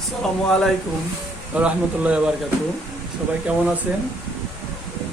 আসসালামু আলাইকুম রহমতুল্লাহ বারকাতু সবাই কেমন আছেন?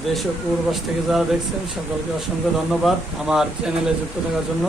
দেশ ও পূর্বাস থেকে যারা দেখছেন, সকলকে অসংখ্য ধন্যবাদ আমার চ্যানেলে যুক্ত থাকার জন্য।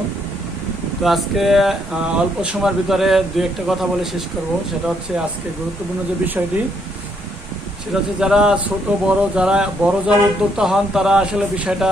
তো আজকে অল্প সময়ের ভিতরে দু একটা কথা বলে শেষ করব। সেটা হচ্ছে আজকে গুরুত্বপূর্ণ যে বিষয়টি, সেটা হচ্ছে যারা ছোট, বড়, যারা বড় যারা উদ্যোক্তা হন, তারা আসলে বিষয়টা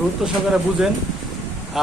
গুরুত্ব সহকারে বুঝেন।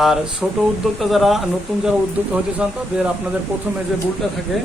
আর ছোট উদ্যোক্তা যারা, নতুন যারা উদ্যোক্তা হতে চান, তাদের আপনাদের প্রথমে যে ভুলটা থাকে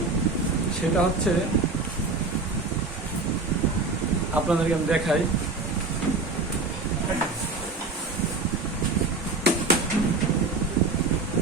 সেটা হচ্ছে আপনাদেরকে আমি দেখাই।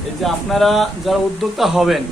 এই যে আপনারা যারা উদ্যোক্তা হবেন,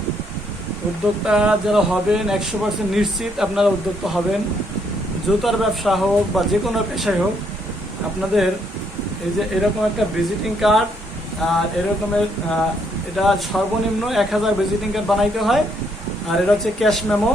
উদ্যোক্তা যারা হবেন একশো পার্সেন্ট নিশ্চিত আপনারা উদ্যোক্তা হবেন। জুতার ব্যবসা হোক বা যে কোনো পেশায় হোক, আপনাদের এই যে এরকম একটা ভিজিটিং কার্ড আর এরকমের এটা সর্বনিম্ন এক হাজার ভিজিটিং কার্ড বানাইতে হয়। আর এটা হচ্ছে ক্যাশ মেমো।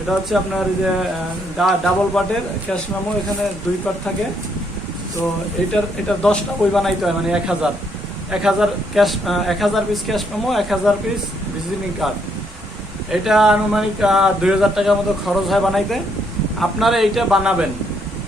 এটা হচ্ছে আপনার যে ডাবল পার্টের ক্যাশ মেমো, এখানে দুই পার্ট থাকে। তো এটার এটা দশটা বই বানাইতে হয় মানে এক হাজার। এক হাজার ক্যাশ এক হাজার পিস ক্যাশ মেমো, এক হাজার পিস ভিজিটিং কার্ড এটা আনুমানিক দুই হাজার টাকার মতো খরচ হয় বানাইতে। আপনারা এইটা বানাবেন।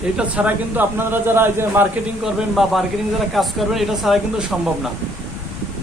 এটা ছাড়া কিন্তু আপনারা যারা এই যে মার্কেটিং করবেন বা মার্কেটিং যারা কাজ করবেন, এটা ছাড়া কিন্তু সম্ভব না।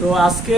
তো আজকে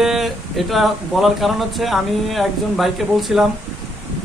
এটা বলার কারণ হচ্ছে আমি একজন ভাইকে বলছিলাম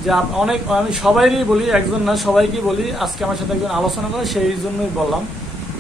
যে অনেক আমি সবাইরই বলি, একজন না সবাইকে বলি। আজকে আমার সাথে একজন আলোচনা করে সেই জন্যই বললাম।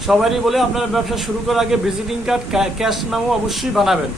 সবারই বলে, আপনারা ব্যবসা শুরু করার আগে ভিজিটিং কার্ড ক্যাশ নামও অবশ্যই বানাবেন।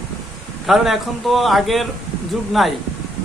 কারণ এখন তো আগের যুগ নাই।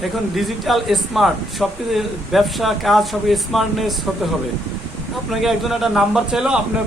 এখন ডিজিটাল স্মার্ট সব কিছু ব্যবসা, কাজ সব স্মার্টনেস হতে হবে। আপনাকে একজন একটা নাম্বার চাইলো, আপনি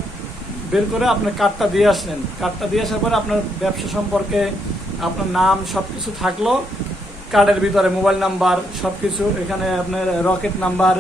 বের করে আপনার কার্ডটা দিয়ে আসলেন। কার্ডটা দিয়ে আসার পরে আপনার ব্যবসা সম্পর্কে আপনার নাম সব কিছু থাকল, কার্ডের ভিতরে মোবাইল নাম্বার সব কিছু এখানে আপনার রকেট নাম্বার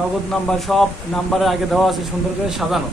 নগদ নাম্বার, সব নাম্বারে আগে দেওয়া আছে সুন্দর করে সাজানো।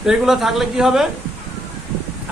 তো এগুলো থাকলে কি হবে?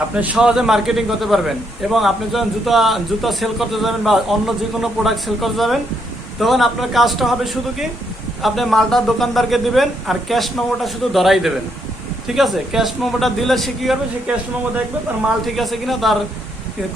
আপনি সহজে মার্কেটিং করতে পারবেন এবং আপনি যখন জুতা জুতা সেল করতে যাবেন বা অন্য যে কোনো প্রোডাক্ট সেল করতে যাবেন, তখন আপনার কাজটা হবে শুধু কি? আপনি মালটা দোকানদারকে দিবেন আর ক্যাশ মেমোটা শুধু ধরাই দেবেন। ঠিক আছে? ক্যাশ মেমোটা দিলে সে কী করবে? সে ক্যাশ মেমো দেখবে, তার মাল ঠিক আছে কিনা, তার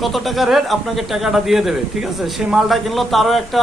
কত টাকা রেট আপনাকে টাকাটা দিয়ে দেবে, ঠিক আছে? সে মালটা কিনলো, তারও একটা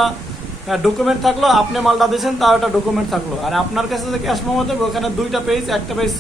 ডকুমেন্ট থাকল, আপনি মালটা দিয়েছেন, তারও একটা ডকুমেন্ট থাকল। আর আপনার কাছে যে ক্যাশ মেমো দেবে, ওখানে দুইটা পেজ একটা পেজ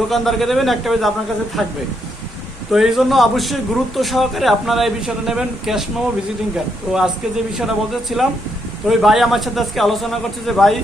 দোকানদারকে দেবেন, একটা পেজ আপনার কাছে থাকবে। তো এই জন্য অবশ্যই গুরুত্ব সহকারে আপনারা এই বিষয়টা নেবেন ক্যাশ মেমো ভিজিটিং কার্ড তো আজকে যে বিষয়টা বলতেছিলাম, তো ওই ভাই আমার সাথে আজকে আলোচনা করছে যে, ভাই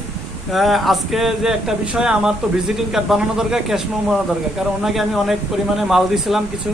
আজকে যে একটা বিষয় আমার তো ভিজিটিং কার্ড বানানো দরকার ক্যাশ মেমো বানানো দরকার। কারণ ওনাকে আমি অনেক পরিমাণে মাল দিয়েছিলাম কিছু।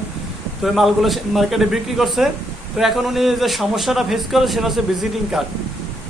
তো এই মালগুলো মার্কেটে বিক্রি করছে। তো এখন উনি যে সমস্যাটা ফেস করে সেটা হচ্ছে visiting card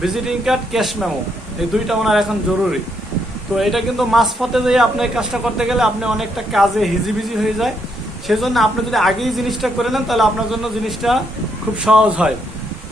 visiting card cash memo এই দুইটা ওনার এখন জরুরি। তো এটা কিন্তু মাঝপথে যেয়ে আপনি এই কাজটা করতে গেলে আপনি অনেকটা কাজে হিজিবিজি হয়ে যায়। সেজন্য আপনি যদি আগেই জিনিসটা করে নেন, তাহলে আপনার জন্য জিনিসটা খুব সহজ হয়।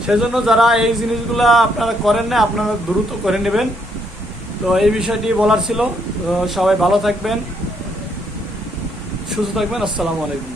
সেজন্য যারা এই জিনিসগুলো আপনারা করেন না, আপনারা দ্রুত করে নেবেন। তো এই বিষয়টি বলার ছিল। সবাই ভালো থাকবেন। সুস্থ থাকবেন। আসসালামু আলাইকুম।